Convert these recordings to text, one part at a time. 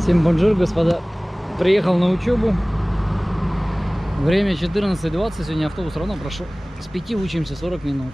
Всем bonjour, господа. Приехал на учебу. Время 14.20. Сегодня автобус рано пришел. С 5 учимся 40 минут.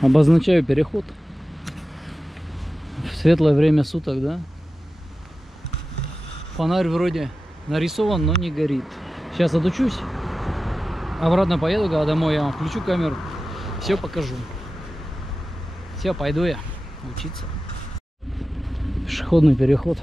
Обозначаю переход. В светлое время суток, да? Фонарь вроде нарисован, но не горит. Сейчас отучусь. Обратно поеду, когда домой я вам включу камеру. Все покажу. Все, пойду я учиться. Пешеходный переход.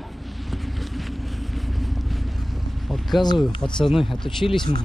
Показываю, пацаны, отучились мы.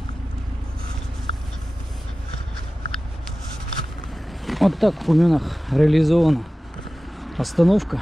Вот так в Куменах реализована остановка.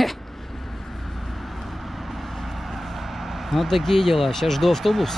Вот такие дела. Сейчас жду автобус.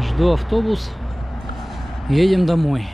Жду автобус. Едем домой.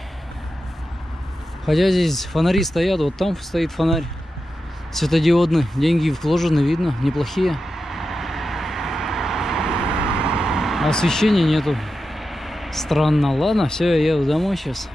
Хотя здесь фонари стоят, вот там стоит фонарь светодиодный. Деньги вложены, видно, неплохие. А освещения нету. Странно. Ладно, все, я еду домой сейчас.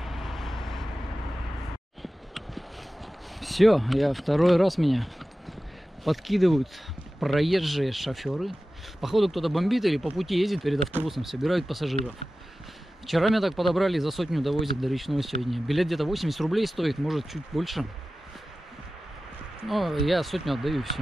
Все, я второй раз меня подкидывают проезжие шоферы. Походу кто-то бомбит или по пути ездит перед автобусом, собирают пассажиров. Вчера меня так подобрали, за сотню довозят до речного сегодня. Билет где-то 80 рублей стоит, может чуть больше. Но я сотню отдаю, все.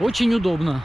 Очень удобно.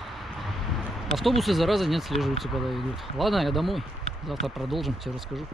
Автобусы, зараза, не отслеживаются, когда идут. Ладно, я домой. Завтра продолжим, все расскажу.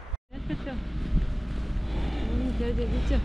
Дядя Витя.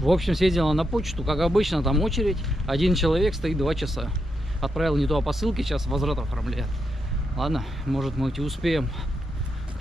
В общем, съездила на почту, как обычно, там очередь. Один человек стоит два часа. Отправил не туда посылки, сейчас возврат оформляет. Ладно, может мы и успеем.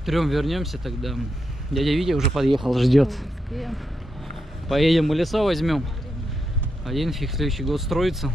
К трем вернемся тогда. Дядя Витя уже подъехал, ждет. Поедем мы леса возьмем. Один фиг следующий год строится.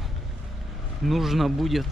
Нужно будет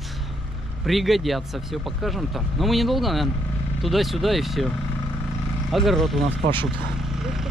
пригодятся. Все покажем там. Но мы недолго, наверное. Туда-сюда и все. Огород у нас пашут.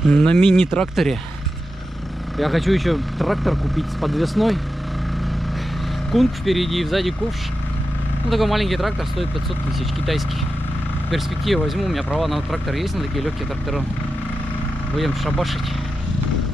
На мини-тракторе. Я хочу еще трактор купить с подвесной. Кунг впереди, сзади ковш. Ну, такой маленький трактор стоит 500 тысяч, китайский. В перспективе возьму, у меня права на трактор есть, на такие легкие трактора. Будем шабашить.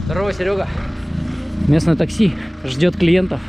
Здорово, Серега. Местное такси ждет клиентов.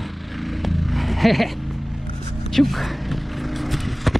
Чук.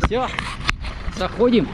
Все, заходим.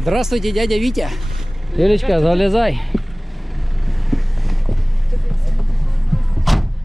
Здравствуйте, дядя Витя. Лилечка, залезай.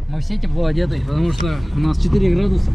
Мы все тепло одеты, потому что у нас 4 градуса.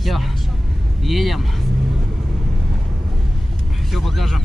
Все, едем. Все покажем.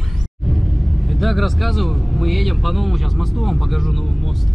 Итак, рассказываю, мы едем по новому сейчас мосту, вам покажу новый мост.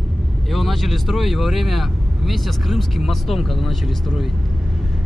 Его начали строить во время, вместе с Крымским мостом, когда начали строить.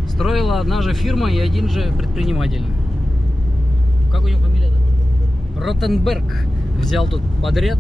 Строила одна же фирма и один же предприниматель. Как у него фамилия? Ротенберг взял тут подряд.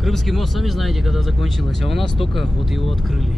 Крымский мост, сами знаете, когда закончилось, а у нас только вот его открыли.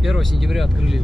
1 сентября открыли.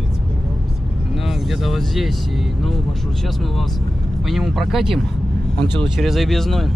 Ну, где-то вот здесь и новый маршрут. Сейчас мы вас по нему прокатим. Он что через объездной.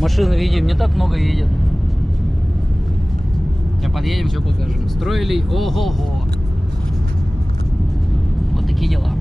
Машины, видим, не так много едет. Сейчас подъедем, все покажем. Строили, ого-го. Вот такие дела.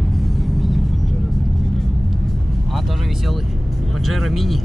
А, тоже веселый. Паджеро мини.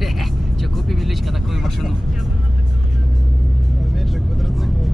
Че, купим, Величка, такую машину?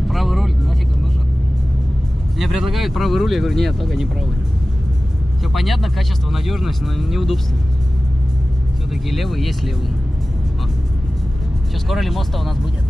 Правый руль, нафиг он нужен? Мне предлагают правый руль, я говорю, нет, только не правый. Все понятно, качество, надежность, но неудобство. Все-таки левый есть левый. Что, скоро ли мост у нас будет?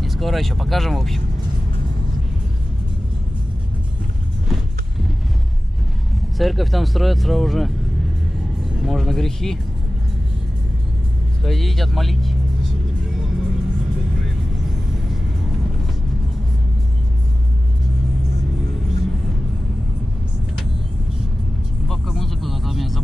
Не скоро еще, покажем, в общем. Церковь там строят сразу же. Можно грехи сходить, отмолить.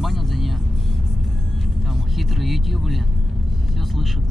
Забанят за нее. Там хитрый YouTube, блин. Все слышит.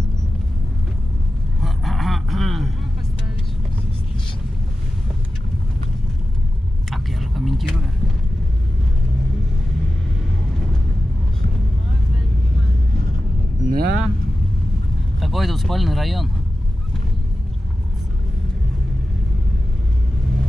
Так, я же комментирую. Да. Такой тут спальный район.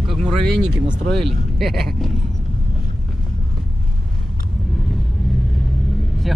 Как муравейники настроили.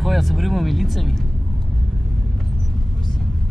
ходят с угрюмыми лицами,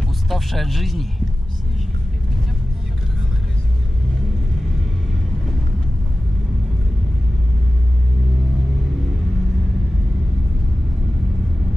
уставшие от жизни.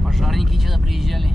Пожарники что-то приезжали.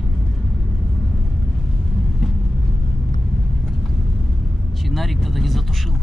Чинарик кто-то не затушил.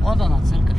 Вот она, церковь.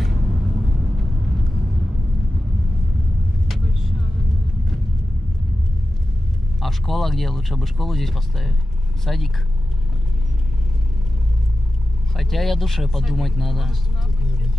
А школа где? Лучше бы школу здесь поставили. Садик. Хотя я душе подумать надо. Тут, наверное,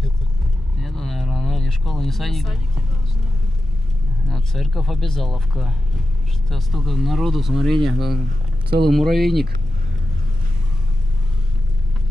нет. Наверное, она ни школа, ни садик. Садики должны быть. А церковь обязаловка. Что столько народу, смотрите, целый муравейник.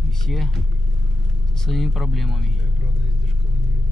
И все со своими проблемами. Я, правда, везде школы не видел.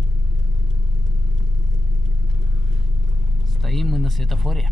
Стоим мы на светофоре.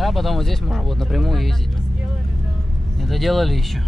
Да, потом вот здесь можно вот напрямую ездить. Не доделали еще.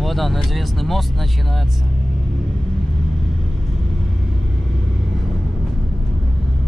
Вот он, известный мост начинается.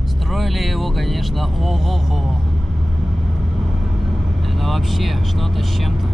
Строили его, конечно, ого-го. Это вообще что-то с чем-то.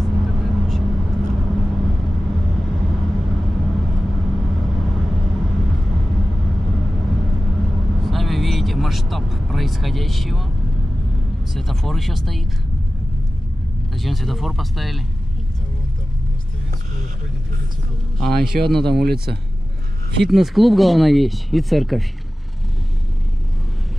Снеговые тучи. Сами видите масштаб происходящего. Светофор еще стоит. Зачем светофор поставили? А еще одна там улица. Фитнес-клуб, главное, есть. И церковь.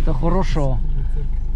Это хорошо.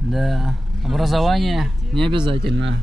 Да. Образование не обязательно.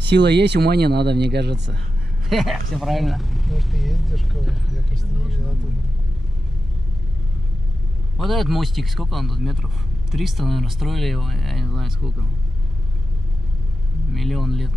Сила есть, ума не надо, мне кажется. Все правильно. Может, есть где школа? Я просто не. Вот этот мостик, сколько он тут метров? 300, наверное, строили его, я не знаю сколько. Миллион лет.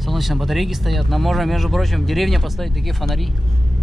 Солнечные батарейки стоят. Нам можно, между прочим, в деревне поставить такие фонари.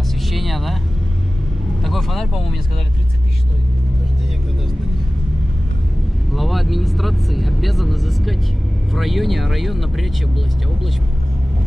Освещение, да? Такой фонарь, по-моему, мне сказали, 30 тысяч стоит. На них. Глава администрации обязан изыскать в районе, а район напрячь область, а область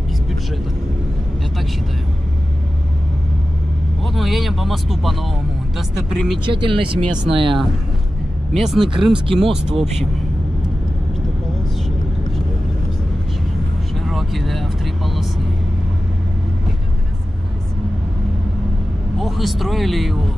без бюджета. Я так считаю. Вот мы едем по мосту по-новому. Достопримечательность местная. Местный крымский мост, в общем. Широкий, да, в три полосы. Ох и строили его.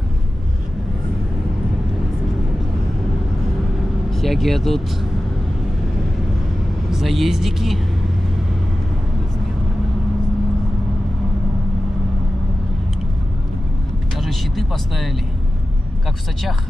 Всякие тут заездики. Даже щиты поставили, как в Сочах.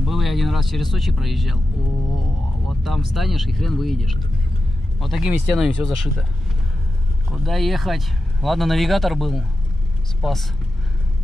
Был я один раз через Сочи проезжал. О, вот там встанешь и хрен выедешь. Вот такими стенами все зашито. Куда ехать? Ладно, навигатор был, спас.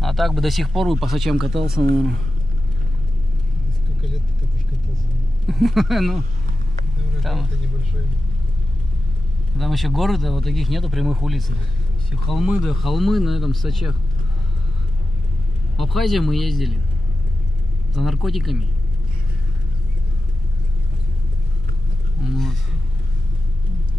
А так бы до сих пор бы по Сочам катался, наверное. Сколько лет ты так уж катался? Ну, Там там еще горы-то вот таких нету прямых улиц. Все холмы, да, холмы на этом Сочах. В Абхазию мы ездили. За наркотиками. Вот.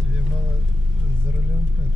Тебе мало за рулем это.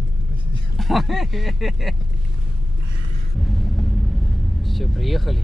Все, приехали.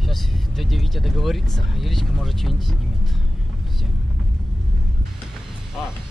Сейчас дядя Витя договорится, а Юлечка может что-нибудь снимет. Все.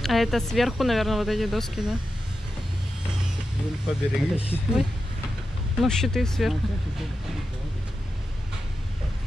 А это сверху, наверное, вот эти доски, да? Поберегись. щиты. Ну, щиты сверху.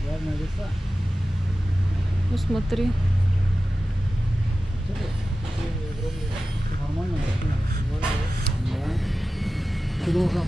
Главное леса. Ну, смотри. Ты должен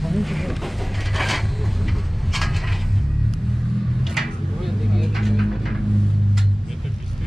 песты.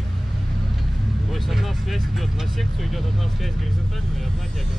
То есть одна связь идет на секцию, идет одна связь горизонтальная, одна диагональная.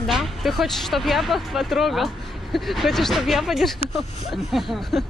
Да? Ты хочешь, чтобы я потрогал? А? Хочешь, чтобы я подержал?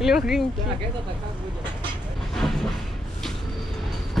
Легенький. Так, это так будет.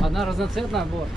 Одна разноцветная вот.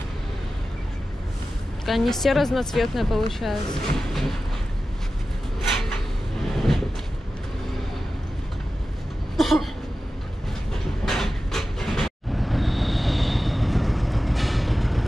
Они все разноцветные получаются.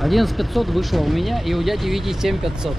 Одиннадцать пятьсот вышло у меня и у дяди Вити семь пятьсот.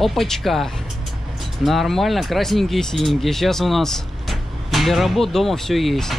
Опачка! Нормально, красненькие, синенькие. Сейчас у нас для работ дома все есть.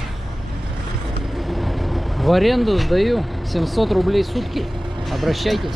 В аренду сдаю 700 рублей в сутки. Обращайтесь.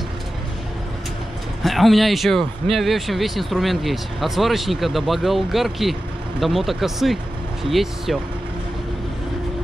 А у меня еще, у меня в общем весь инструмент есть. От сварочника до болгарки, до мотокосы. Есть все.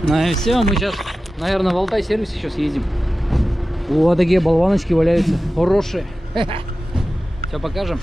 Ну и все, мы сейчас, наверное, в Алтай сервис еще съездим. Вот такие болваночки валяются. Хорошие. Все покажем.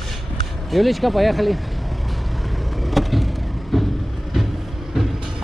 Юлечка, поехали.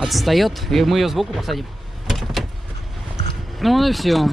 Отстает, и мы ее сбоку посадим. Ну вот и все.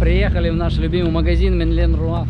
Приехали в наш любимый магазин Менлен Руа.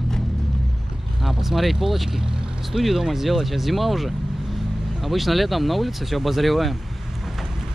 А, посмотреть полочки. Студию дома сделать. Сейчас зима уже. Обычно летом на улице все обозреваем.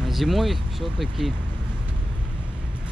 А зимой все-таки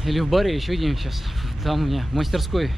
или в баре еще где сейчас. Там у меня мастерской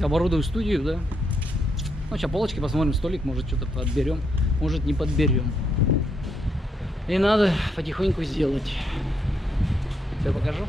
оборудую студию, да. Ну, сейчас полочки посмотрим, столик, может что-то подберем, может не подберем. И надо потихоньку сделать. Все покажу.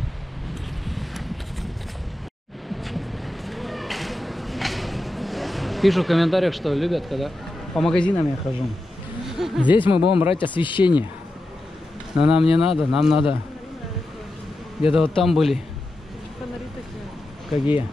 Пишут в комментариях, что любят, когда по магазинам я хожу. Здесь мы будем брать освещение. Но нам не надо, нам надо. Где-то вот там были. Какие?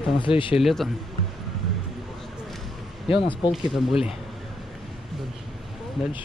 Это на следующее лето. Где у нас полки-то были? Дальше.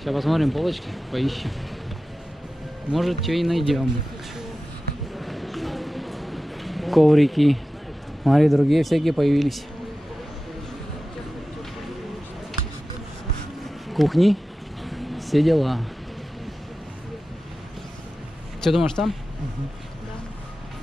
Сейчас посмотрим полочки, поищем. Может, что и найдем. Коврики. Смотри, другие всякие появились. Кухни. Все дела. Что думаешь там?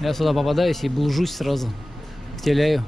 Я сюда попадаюсь и блужусь сразу. Теляю.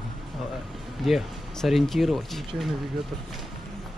Где? Сориентировать. Навигатор.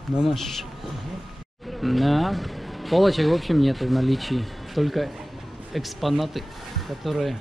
Думаешь? Да. Полочек, в общем, нет в наличии. Только экспонаты, которые...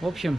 В общем,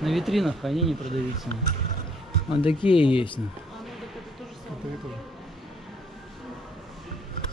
на витринах они не продаются. Вот такие есть. ну.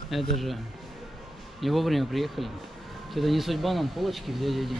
Это же не вовремя приехали. Это не судьба нам полочки взять один.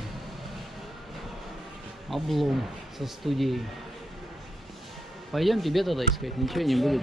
Облом со студией. Пойдем тебе тогда искать, ничего не брать.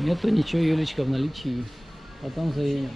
Нету ничего, Юлечка, в наличии. Потом заедем.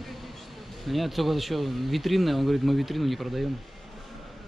У меня только еще витринная, он говорит, мы витрину не продаем.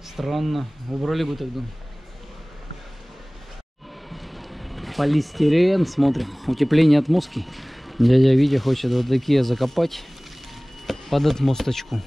Странно, убрали бы тогда. Полистирен, смотрим, утепление отмостки. Дядя Витя хочет вот такие закопать под отмосточку.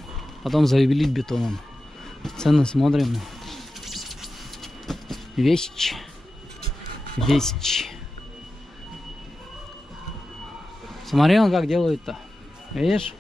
Потом завелить бетоном. Цены смотрим. Вещь. Вещь. Смотри, он как делает-то. Видишь?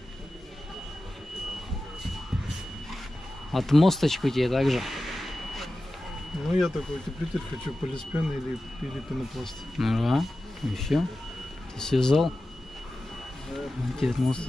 Отмосточку тебе также. Ну, я такой утеплитель хочу полиспен или, или пенопласт. Да. И все. Ты связал. Вот тебе мост.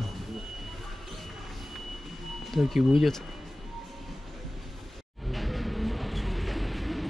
Так и будет.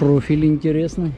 Профиль интересный.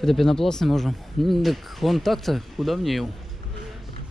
Это пенопластный можем. Ну, так он так-то, куда мне его?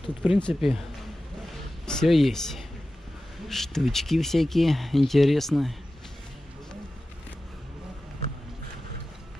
Тут, в принципе, все есть. Штучки всякие интересные.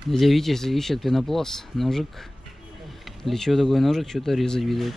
Дядя Витя ищет пенопласт, ножик. Для чего такой ножик? Что-то резать, видать.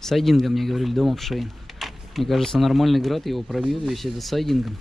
Сайдингом мне говорили, дома в Шейн. Мне кажется, нормальный град его пробьют, если это сайдингом.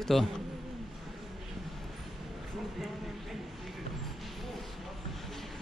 Кто?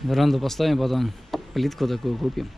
Веранду поставим, потом плитку такую купим.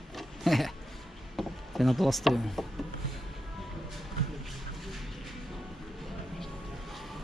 Пенопластовую.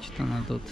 Что она тут?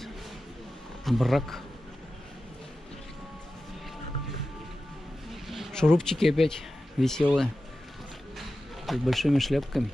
Брак. Шурупчики опять веселые. с большими шляпками.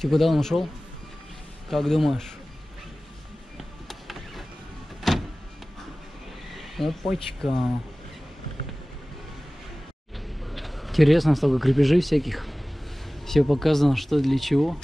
Ты куда он ушел? Как думаешь? Опачка. Интересно, столько крепежей всяких. Все показано, что для чего.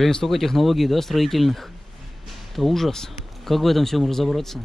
Блин, столько технологий, да, строительных. Это ужас. Как в этом всем разобраться?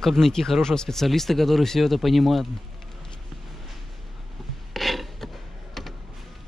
Как найти хорошего специалиста, который все это понимает?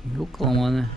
Юкламаны.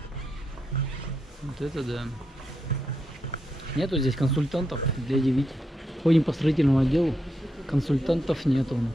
Вот это да. Нету здесь консультантов для девять. Ходим по строительному отделу. Консультантов нету. у нас.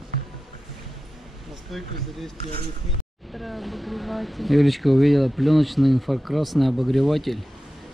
Обогреватель. Юлечка увидела пленочный инфракрасный обогреватель.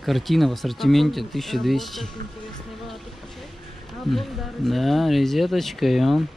Картина в ассортименте Какой он? 1200. Работает интересно. Его надо включать? А, вон, да. Да, розеточка и он.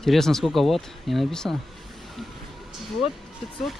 Интересно, сколько ватт? Не написано? Вот, 500.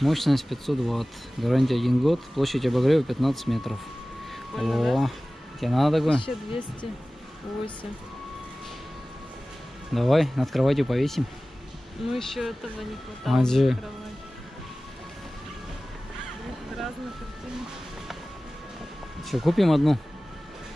Мощность 500 ватт. Гарантия 1 год. Площадь обогрева 15 метров. Прикольно, О, тебе надо такое? 1208. Давай, над кроватью повесим. Ну, еще этого не хватало. А Разные картины. Что, купим одну?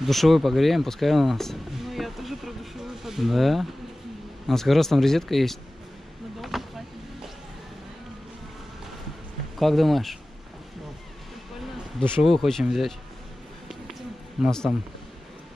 Душевой погреем, пускай у нас. Ну, я тоже про душевую подумала. Да. У нас как раз там розетка есть. Как думаешь? Прикольно. Душевую хочем взять. У нас там,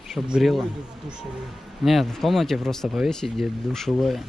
чтоб грело. В. Нет, в комнате просто повесить, где душевая.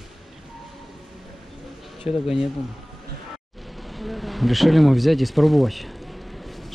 Че только нету. Решили мы взять и испробовать.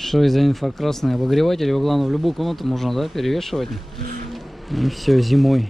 Что из-за инфракрасный обогреватель, его главное в любую комнату можно, да, перевешивать. И все, зимой.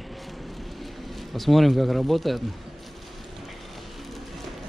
Посмотрим, как работает.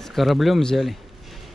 С кораблем взяли.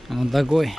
Вот такой.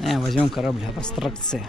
Э, возьмем корабль, абстракция.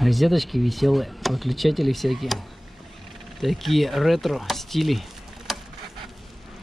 Розеточки веселые, выключатели всякие. Такие ретро стили.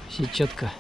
Все четко.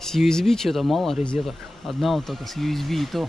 С USB что-то мало розеток. Одна вот только с USB и то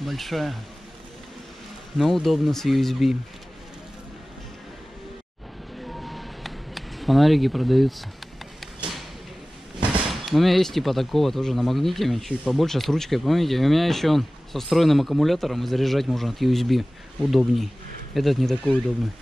большая. Но удобно с USB. Фонарики продаются. У меня есть типа такого тоже на магнитиме, чуть побольше с ручкой, помните? У меня еще он со встроенным аккумулятором и заряжать можно от USB удобней. Этот не такой удобный.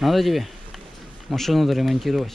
Надо тебе машину доремонтировать.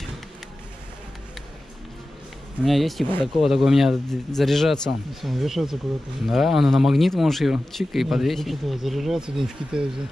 У меня есть типа такого, такой у меня заряжается он. Если он вешается куда-то. да? Он на магнит можешь ее чик и Ну, подвесить. его заряжаться где-нибудь в Китае взять.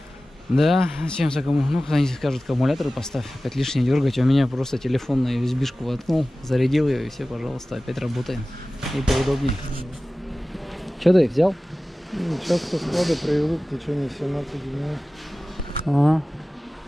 Да, зачем за кому? Ну, они скажут, аккумуляторы поставь, опять лишнее дергать. У меня просто телефон на USB-шку воткнул, зарядил ее, и все, пожалуйста, опять работаем. И поудобнее. Че ты взял? Ну, сейчас со склада привезут в течение 17 дней. Ага.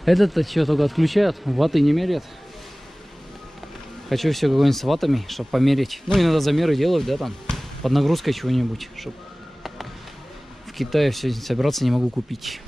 Этот-то что, только отключают? Ваты не меряют? Хочу все какой-нибудь с ватами, чтобы померить. Ну, иногда замеры делают, да, там, под нагрузкой чего-нибудь, чтобы в Китае все собираться не могу купить.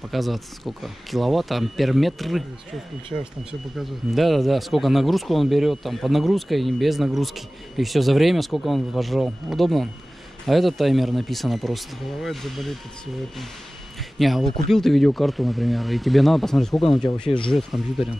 Показывает, сколько киловатт, амперметры. Что включаешь, там все показывает. Да, да, да. Сколько нагрузку он берет, там под нагрузкой и без нагрузки. И все за время, сколько он пожрал. Удобно он. А этот таймер написано просто. Голова заболит от всего этого. Не, а вот купил ты видеокарту, например, и тебе надо посмотреть, сколько она у тебя вообще жрет в компьютере.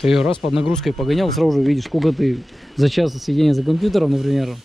Ты ее раз под нагрузкой погонял, сразу же видишь, сколько ты за час сидения за компьютером, например,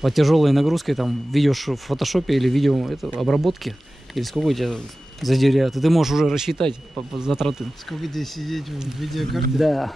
под тяжелой нагрузкой там видишь в фотошопе или видео это, обработки, или сколько у тебя задерят, и ты можешь уже рассчитать по, по затраты. Сколько тебе сидеть в видеокарте? Да.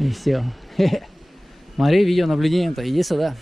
И все. Смотри, видеонаблюдение-то, иди сюда.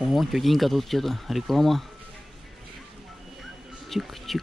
О, тетенька тут что-то, реклама. Чик-чик.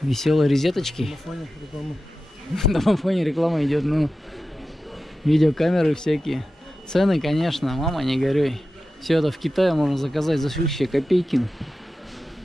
Веселые розеточки. На фоне реклама идет, ну, видеокамеры всякие. Цены, конечно, мама, не горюй. Все это в Китае можно заказать за сущие копейки.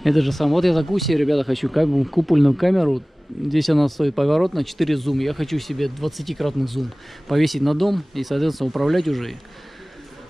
Это же сам. Вот я такую себе, ребята, хочу купольную камеру. Здесь она стоит поворот на 4 зум. Я хочу себе 20-кратный зум повесить на дом и, соответственно, управлять уже.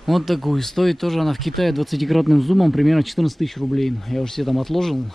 Вот такую. Стоит тоже она в Китае 20-кратным зумом примерно 14 тысяч рублей. Я уже себе там отложил.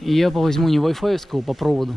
И я возьму не Wi-Fi по проводу.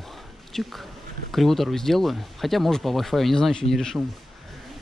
Чик. Кривутору сделаю. Хотя, может, по Wi-Fi. Не знаю, еще не решил.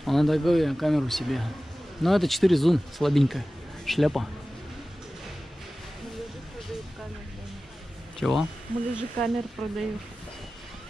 А на такую камеру себе Ну, это 4 зум, слабенькая. Шляпа. Чего? Муляжи камер продают.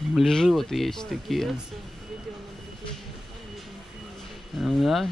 Лежи вот есть такие. Да.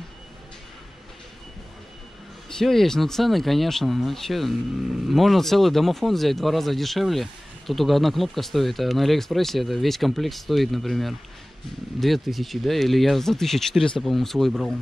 Все есть, но цены, конечно, ну че, можно целый домофон взять два раза дешевле. Тут только одна кнопка стоит, а на Алиэкспрессе это весь комплект стоит, например, 2000, да, или я за 1400, по-моему, свой брал.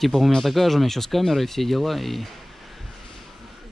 Типа у меня такая же, у меня еще с камерой все дела, и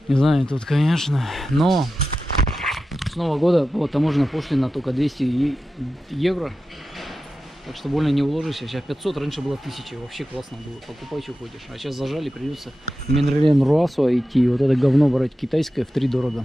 не знаю, тут, конечно, но с Нового года вот, таможенная пошлина только 200 е- евро. Так что больно не уложишься. Сейчас 500, раньше было 1000. Вообще классно было. Покупай, что хочешь. А сейчас зажали, придется Минрелен Руасуа идти. Вот это говно брать китайское в три дорого.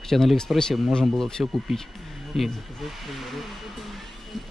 Хотя на Алиэкспрессе можно было все купить. И-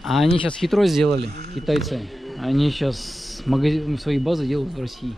А они сейчас хитро сделали, китайцы. Они сейчас магазин, свои базы делают в России.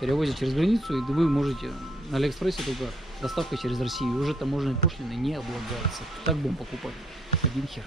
Перевозят через границу, и вы можете на Алиэкспрессе только доставка через Россию. Уже таможенные пошлины не облагаются. Так будем покупать. Один хер.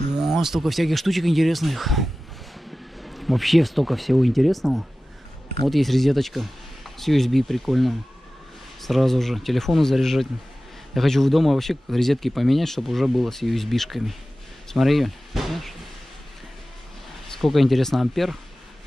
О, столько всяких штучек интересных. Вообще столько всего интересного. Вот есть розеточка с USB прикольная. Сразу же телефоны заряжать. Я хочу в дома вообще розетки поменять, чтобы уже было с USB-шками. Смотри, Юль, видишь? Сколько интересно ампер.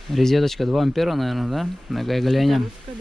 Розеточка 2 ампера, наверное, да? Давай глянем. Да.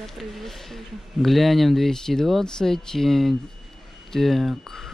Глянем 220. э, Так.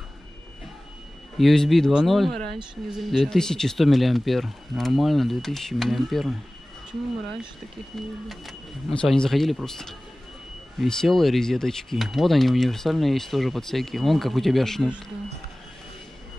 USB 2.0. Почему мы раньше не замечали? 2100 миллиампер. Нормально, 2000 миллиампер. Почему мы раньше таких не видели? Мы с вами заходили просто. Веселые розеточки. Вот они универсальные есть тоже под всякие. Вон как у тебя шнут.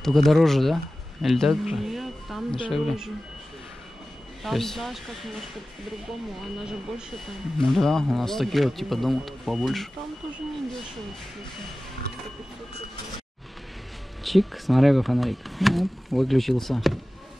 Только дороже, да? Или так же? Нет, там Дешевле? дороже. Там, знаешь, как немножко по-другому, она же больше там. Ну да, у нас такие вот типа дома только побольше. Ну, Там тоже не дешево, кстати. Чик, смотри, какой фонарик. Оп, выключился.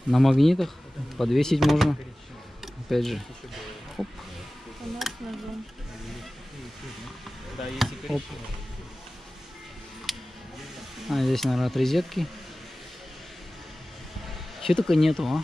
На магнитах подвесить можно. Опять же. Ножом. Оп. А здесь, наверное, от розетки. Че только нету, а?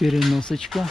Переносочка.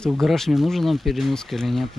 Что в гараж мне нужен нам переноска или нет?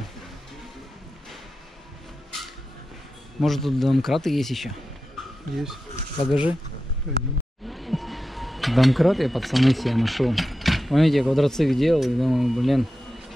Может тут домкраты есть еще? Есть. Покажи. Пойдем. Домкрат я, пацаны, себе нашел. Помните, я квадроцикл делал и думаю, блин,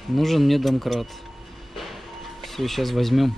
нужен мне домкрат. Все, сейчас возьмем.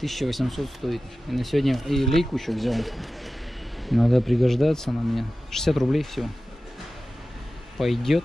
1800 стоит. И на сегодня и лейку еще взял. Иногда пригождается она мне. 60 рублей все. Пойдет.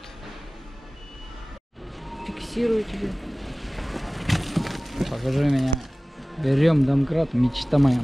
Фиксирую тебе. Покажи меня. Берем домкрат, мечта моя.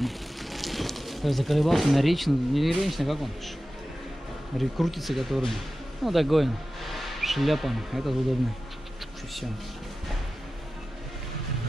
Я заколебался на речный, не речный, как он? Ш- ре- Крутится который. Ну такой. Шляпа. Этот удобный. Все.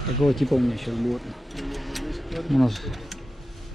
Такого типа у меня сейчас будет. У нас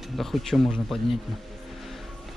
да хоть что можно поднять. ну.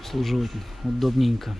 Обслуживать удобненько.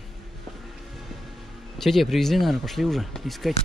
Че тебе привезли, наверное, пошли уже искать.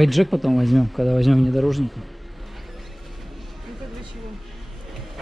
Хайджек потом возьмем, когда возьмем внедорожник. Это для чего?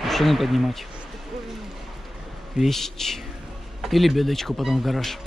Машины поднимать. Такое. Вещь. Или бедочку потом в гараж.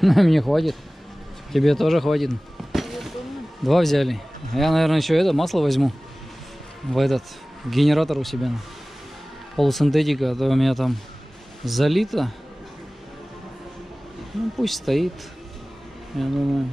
Мне хватит. Тебе тоже хватит. Два взяли. Я, наверное, еще это масло возьму. В этот генератор у себя. Полусинтетика, а то у меня там залито. Ну пусть стоит. Я думаю.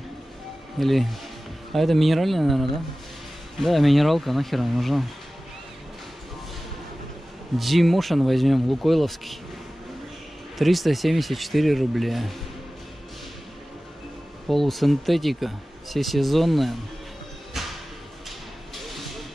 Или. А это минеральная, наверное, да? Да, минералка нахер она нужна. G-Motion возьмем, Лукойловский. 374 рубля. Полусинтетика, всесезонная.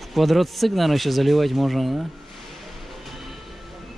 В квадроцикл, наверное, еще заливать можно, да?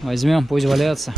Возьмем, пусть валяется.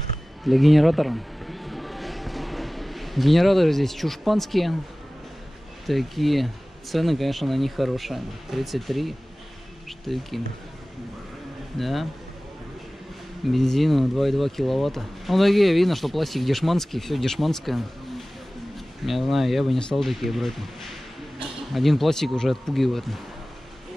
Для генератора. Генераторы здесь чушпанские. Такие. Цены, конечно, на них хорошие. 33 штуки. Да. Бензину 2,2 киловатта. Ну, такие, видно, что пластик дешманский, все дешманское. Не знаю, я бы не стал такие брать. Один пластик уже отпугивает.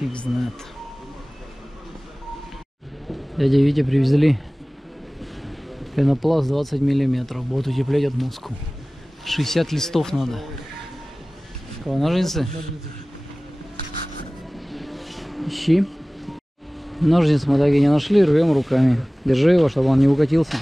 фиг знает. Дядя Витя привезли пенопласт 20 миллиметров. Будут утеплять отмостку. 60 листов надо. Кого, ножницы? Ищи. Ножниц мы так и не нашли, рвем руками. Держи его, чтобы он не укатился.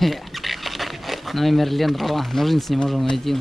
Номер Лендрова. Ножниц не можем найти.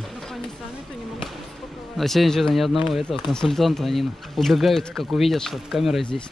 А сегодня что-то ни одного этого консультанта они убегают, как увидят, что камера здесь.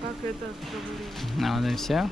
А как это? А вот и все.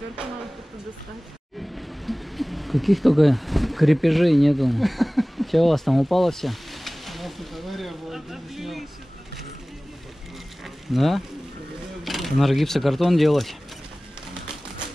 Надо достать. Каких только крепежей нету. Че у вас там упало все? У нас тут авария была, где не снял. Да? Надо гипсокартон делать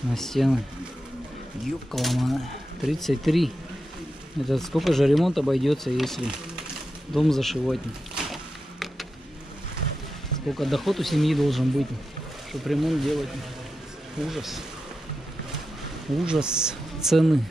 на стены. Ёбка ломаная. 33. Это сколько же ремонт обойдется, если дом зашивать? Сколько доход у семьи должен быть, чтобы ремонт делать? Ужас. Ужас. Цены.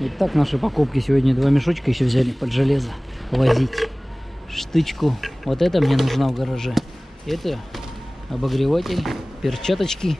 Итак, наши покупки сегодня два мешочка еще взяли под железо возить. Штычку. Вот это мне нужна в гараже. Это обогреватель, перчаточки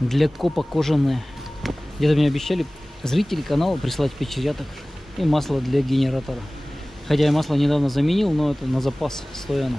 для копа кожаные. Где-то мне обещали зрители канала прислать перчаток и масло для генератора. Хотя я масло недавно заменил, но это на запас стояно.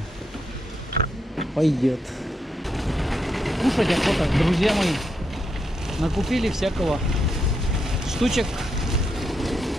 Пойдет. Кушать охота, друзья мои. Накупили всякого штучек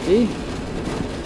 и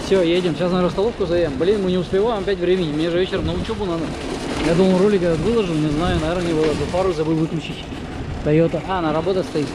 все, едем. Сейчас, наверное, столовку заем. Блин, мы не успеваем, опять времени. Мне же вечером на учебу надо. Я думал, ролик этот выложил, не знаю, наверное, не выложил. Пару забыл выключить. Тойота. А, на работа стоит.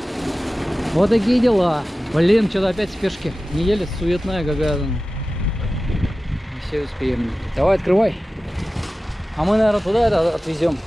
Вот такие дела. Блин, что-то опять в спешке. Неделя суетная какая-то. Все успеем. Давай, открывай. А мы, наверное, туда это отвезем.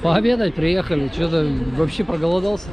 Пообедать приехали. Что-то вообще проголодался.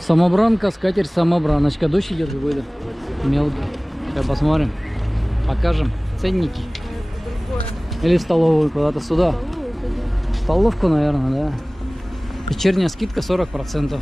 Самобранка, скатерть самобраночка. Дождь идет какой-то. Мелкий. Сейчас посмотрим. Покажем ценники. Или столовую куда-то сюда. Столовку, наверное, да. Вечерняя скидка 40%.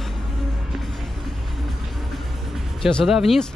Сейчас сюда вниз.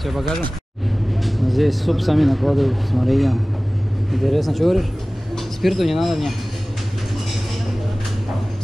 Все покажем. Здесь суп сами накладывают. Смотри. я. Интересно, что говоришь? Спирту не надо мне.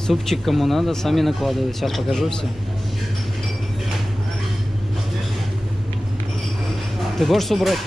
Супчик кому надо, сами накладывают. Сейчас покажу все. Ты будешь суп брать?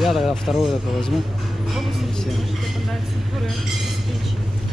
Я тогда второй только возьму. Что.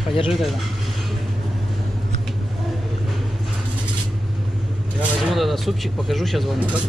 Подержи тогда. Я возьму тогда супчик, покажу сейчас вам, как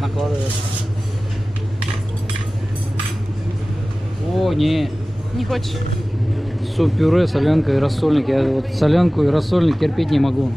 накладывать. О, не, Не хочешь? суп-пюре, солянка и рассольник. Я вот солянку и рассольник терпеть не могу.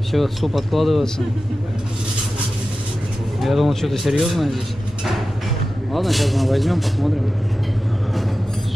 Все, суп откладывается. Я думал, что-то серьезное здесь. Ладно, сейчас мы возьмем, посмотрим.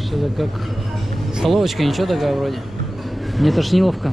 Что-то как... Столовочка ничего такая вроде. Не тошниловка.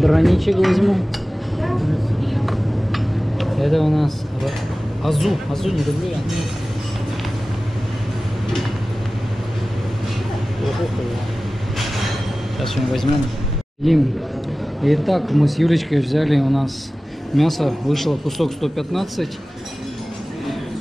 Драничек возьму. Это у нас Азу. Азу не люблю я. Сейчас что возьмем. Лим. Итак, мы с Юлечкой взяли у нас мясо. Вышло кусок 115.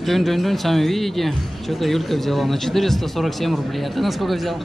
Тюнь-тюнь-тюнь, сами видите. Что-то Юлька взяла на 447 рублей. А ты на сколько взял?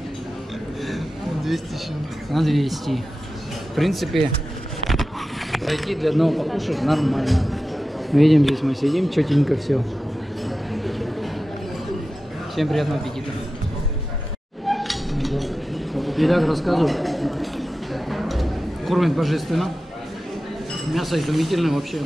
200 с чем-то. На 200. В принципе, зайти для одного покушать нормально. Видим, здесь мы сидим, четенько все. Всем приятного аппетита. Итак, рассказываю. Кормят божественно. Мясо изумительное вообще.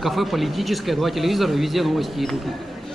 Кафе политическое, два телевизора, везде новости идут.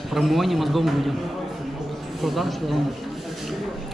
Промывание мозгов людям. Что что там.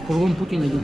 Кругом Путин идет.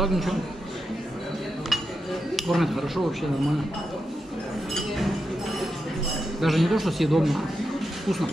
Так ничего. Кормят хорошо вообще, нормально. Даже не то, что съедобно. Вкусно.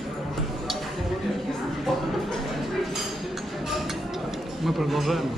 Мы продолжаем.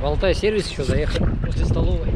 В Алтай сервис еще заехали после столовой.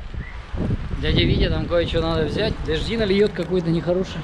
Дядя Витя там кое-что надо взять. Дожди нальет какой-то нехороший.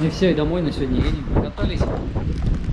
И все, и домой на сегодня едем. Покатались.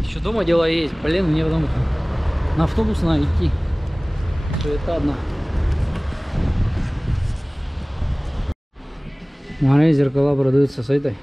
Еще дома дела есть. Блин, мне потом на автобус надо идти. Суета одна. Смотри, зеркала продаются с этой.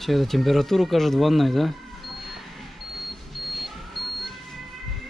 Что это, температуру кажет в ванной, да?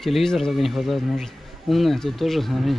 Телевизор только не хватает, может. Умная, тут тоже, смотри.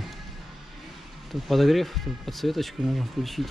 Тут подогрев, тут подсветочку можно включить.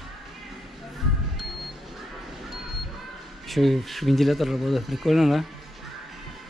Еще и вентилятор работает. Прикольно, да?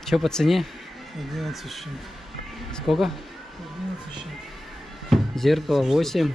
Че по цене? 11 с чем-то. Сколько? 11 с чем-то. Зеркало 8,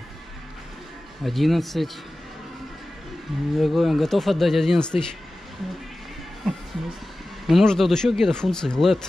11. Дорогой, он готов отдать 11 тысяч? Ну, может, тут еще какие-то функции. LED.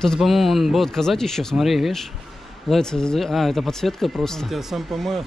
Тут, по-моему, он будет казать еще, смотри, видишь? LED, а, это подсветка просто. Он тебя сам помыл,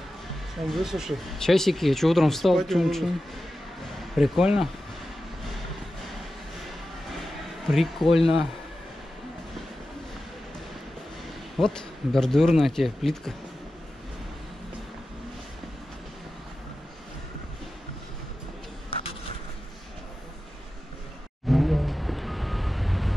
сам высушил. Часики, я что утром встал? Чум- чум. Прикольно. Прикольно. Вот, бордюрная тебе плитка.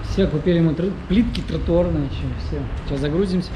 Все, купили мы тры- плитки тротуарные еще, все. Сейчас загрузимся.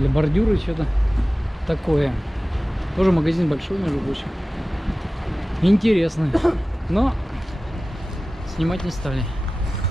Или бордюры, что-то такое. Тоже магазин большой, между прочим. Интересный. Но снимать не стали.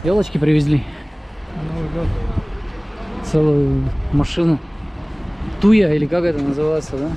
Елочки привезли. Новый год. Целую машину. Туя, или как это называется, да?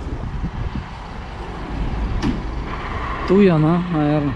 Туя, она, наверное.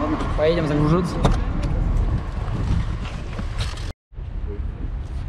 Ладно, поедем загружаться.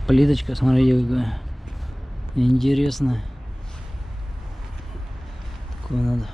Плиточка, смотрите, какая интересная. Такую надо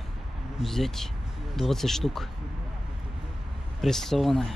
взять 20 штук. Прессованная.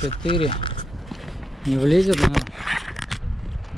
Четыре. Не влезет, наверное.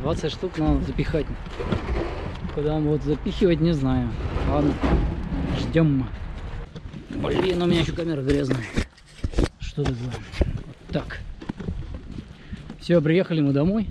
20 штук надо запихать. Куда будет запихивать, не знаю. Ладно, ждем. Блин, у меня еще камера грязная. Что такое? Вот так. Все, приехали мы домой.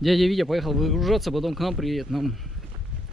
Дядя Витя поехал выгружаться, потом к нам приедет. Нам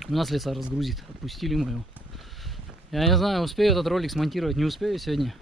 у нас леса разгрузит. Отпустили мы его. Я не знаю, успею этот ролик смонтировать, не успею сегодня.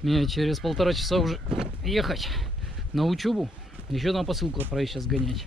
Мне через полтора часа уже ехать на учебу. Еще на посылку отправить сейчас гонять.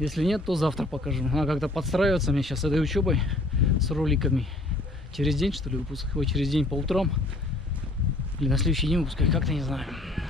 Если нет, то завтра покажу. Надо как-то подстраиваться мне сейчас этой учебой, с роликами. Через день, что ли, выпуск? Ой, через день по утрам. Или на следующий день выпускать, как-то не знаю.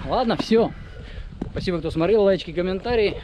Ладно, все. Спасибо, кто смотрел, лайки, комментарии.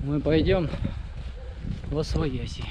Мы пойдем во свояси.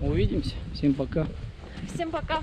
Увидимся. Всем пока. Всем пока.